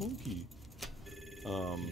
monkey. Um,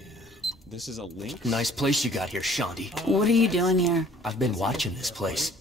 this is a link. Nice place you got here, Shaundi. What are you doing here? I've been watching this place.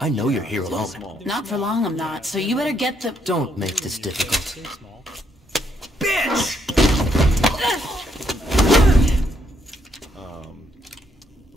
I know you're here alone. Small. Not for long, I'm not, so you better get the- Don't make this difficult. Bitch! Um,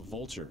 vulture.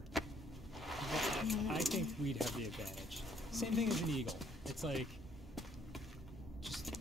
I think we'd have the advantage. Same thing as an eagle. It's like just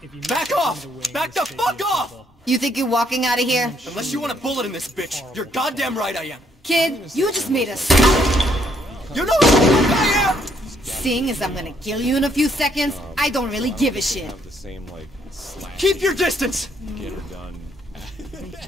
if you Back mix up off! Back the fuck off! simple. You think you're walking out of here? Unless you want a bullet in this bitch, you're goddamn right I am. Kid, you just made us You know who I am! sing as I'm gonna kill you in a few seconds. I don't really give a shit. The same like. Keep your distance! Get her done.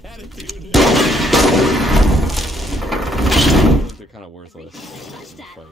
attitude. They're kind of worthless. in the fight.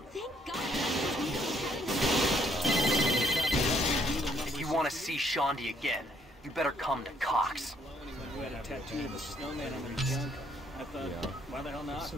If you want to see Shaundi again, you better come to Cox. who had a tattoo of a snowman on their junk. I thought, Yeah. why the hell not?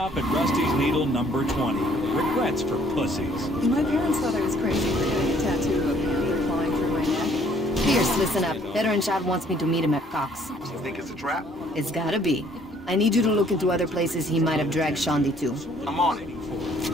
Up at Rusty's Needle number 20. Regrets for pussies. My parents thought I was crazy for getting a tattoo of a panther clawing through my neck. Pierce, listen up. Veteran Chad wants me to meet him at Cox. You think it's a trap? It's gotta be. I need you to look into other places he might have dragged Shaundi to. I'm on it.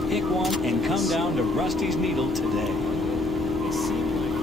Pick one and come down to Rusty's Needle today. They seem like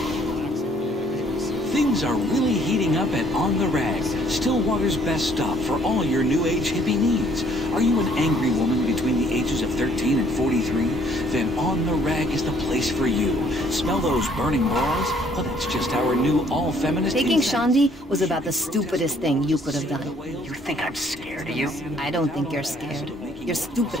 relaxing. Things are really heating up at On the Rag, Stillwater's best stop for all your new age hippie needs. Are you an angry woman between the ages of 13 and 43? Then On the Rag is the place for you. Smell those burning bras? Well, that's just our new all feminist. Taking incense. Shaundi was about the stupidest thing you could have done. You think I'm scared of you? I don't think you're scared. You're stupid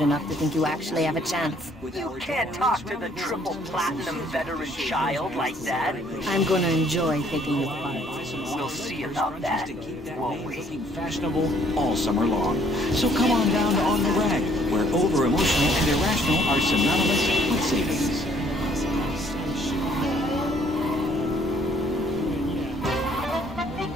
enough to think you actually have a chance. You can't talk to the triple platinum veteran child like that. I'm gonna enjoy taking you apart. We'll see about that, won't we? Looking fashionable all summer long. So come on down to On the Rag, where over emotional and irrational are synonymous with savings.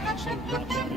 Actually walk out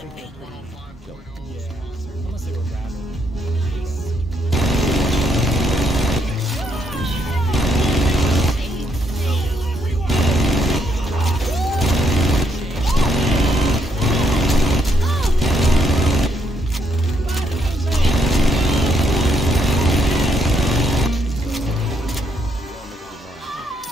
into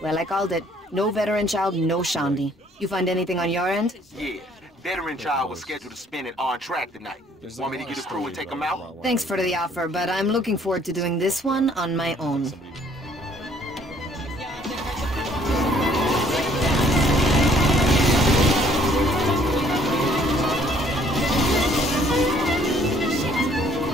Well, I called it. No veteran child, no Shaundi. You find anything on your end? Yeah. Veteran child was scheduled to spin it on track tonight. There's Want me to get a crew and take them about out? Thanks for the offer, but I'm looking forward to doing this one on my own.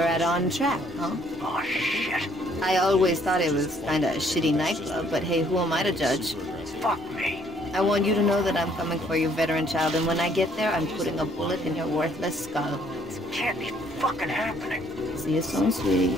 You're at On Track, huh? Oh shit. I always thought it was kinda a shitty nightclub, but hey, who am I to judge? Fuck me. I want you to know that I'm coming for you, veteran child, and when I get there, I'm putting a bullet in your worthless skull. This can't be fucking happening. See you soon, sweetie.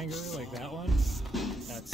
Kangaroo like that one, that's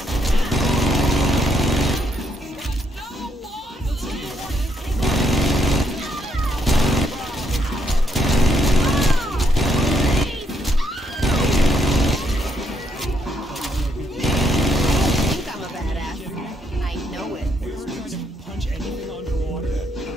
I think I'm a badass. I know it. trying to punch anything underwater.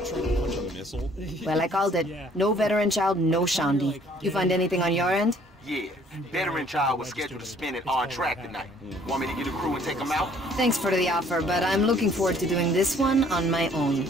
Trying to punch a missile? Well, I called it. No veteran child, no Shaundi. You find anything on your end? Yeah. Veteran child was scheduled to spin it on track tonight. Want me to get a crew and take them out? Thanks for the offer, but I'm looking forward to doing this one on my own.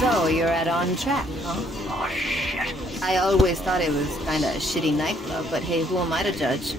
So you're at On Track, huh? Oh, shit. I always thought it was kind of a shitty nightclub, but hey, who am I to judge?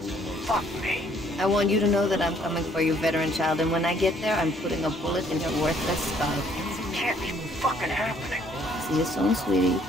Fuck me. I want you to know that I'm coming for you, veteran child, and when I get there, I'm putting a bullet in your worthless skull. Can't be fucking happening. See you soon, sweetie.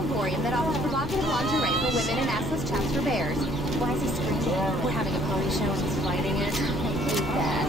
Emporium that offers provocative lingerie for women and assless chaps for bears. Why is he screaming? We're having a pony show and he's fighting it. I hate that.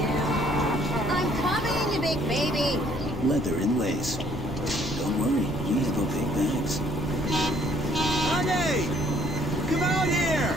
I'm coming, you big baby. Leather and lace. Don't worry, reasonable big bags. Honey! Come out here!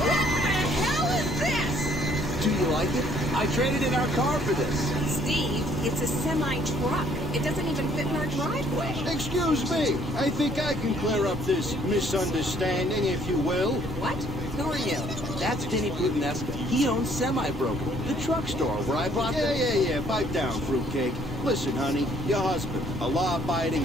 What the hell is this? Do you like it? I traded in our car for this. Steve, it's a semi-truck. It doesn't even fit in our driveway. Excuse me. I think I can clear up this misunderstanding, if you will. What? Who are you? That's Denny Plutinesca. He owns Semi-Broken, the truck store where I bought Yeah, the... yeah, yeah. Pipe down, fruitcake. Listen, honey, your husband, a law-abiding,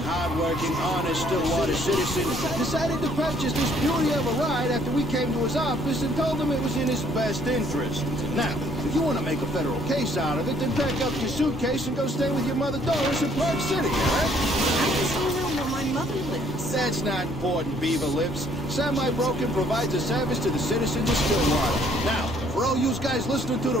hard-working, honest Stillwater citizen, decided to purchase this beauty of a ride after we came to his office and told him it was in his best interest. Now, if you want to make a federal case out of it, then pack up your suitcase and go stay with your mother Doris in Park City, all right? I just don't know where my mother lives. That's not important, Beaver Lips. Semi-Broken provides a service to the citizens of Stillwater. Now, for all you guys listening to the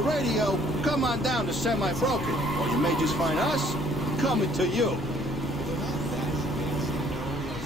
radio, come on down to Semi-Broken, or you may just find us coming to you.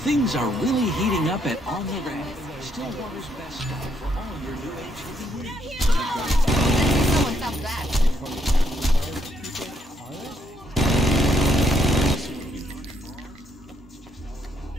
Things are really heating up at On the Rag. Stillwater's best stop for all your new age hippie needs. That.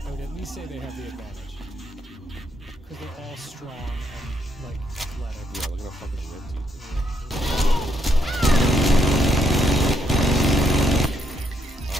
I would at least say they have the advantage. Because they're all strong and, like, athletic. Yeah, look at how fucking ripped he is.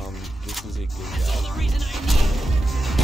Um, this is a good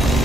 guy.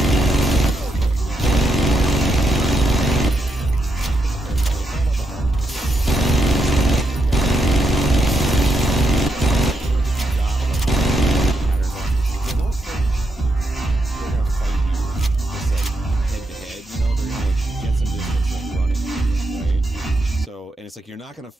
Not gonna f-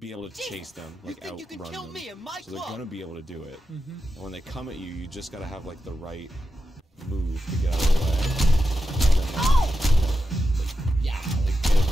be able to chase them, like think you can outrun kill them. me in my so they're gonna be able to do it. Mhm. And when they come at you, you just gotta have like the right move to get out of the way. Then, like, like, yeah, like, get it.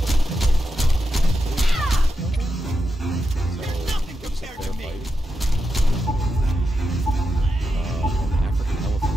So, just a fair fight. Uh, an African elephant.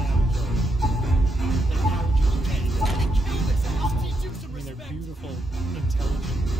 I mean, they're beautiful, intelligent,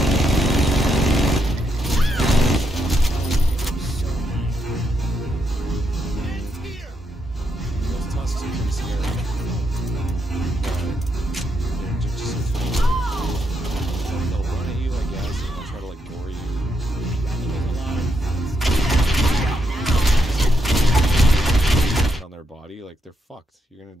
fucked. You're gonna.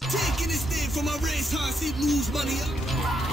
Taking a stand for my race horse, it lose money.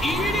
Eat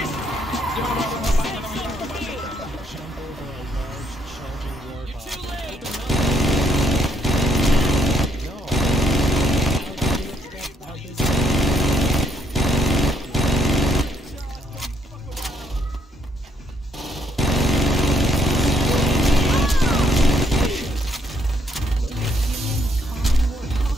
it!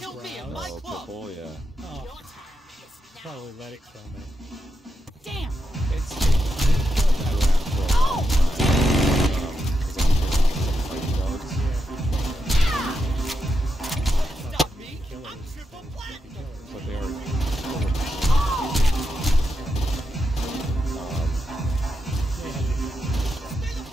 Dog with the little brows. Oh, Pitbull, yeah. Oh, probably let it kill me.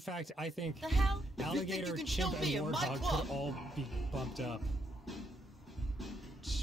In fact, I think The hell? You think alligator, you can chimp, show and me in my warthog could all be bumped up.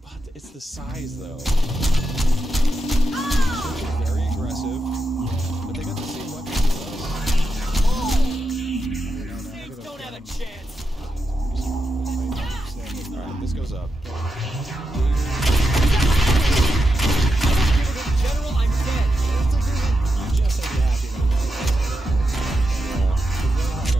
But it's the size, though. They're very aggressive,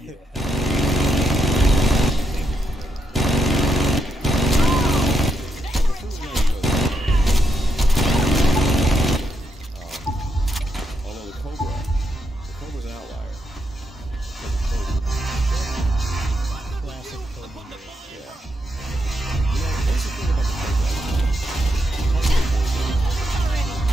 this,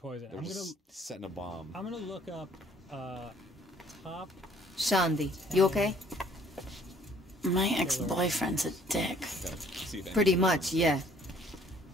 poison. They're I'm gonna just setting a bomb. I'm gonna look up uh, top. Shaundi, you okay? My ex-boyfriend's a dick. Okay, see if Pretty much, yeah.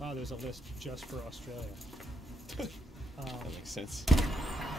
Wow, there's a list just for Australia. Um, That makes sense.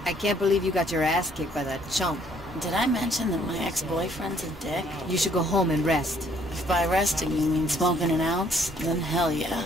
I can't believe you got your ass kicked by that chump. Did I mention that my ex-boyfriend's a dick? You should go home and rest. If by resting you mean smoking an ounce, then hell yeah.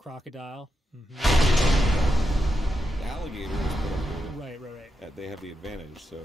Crocodile. hmm The alligator is. Right, right, right. Uh, They have the advantage, so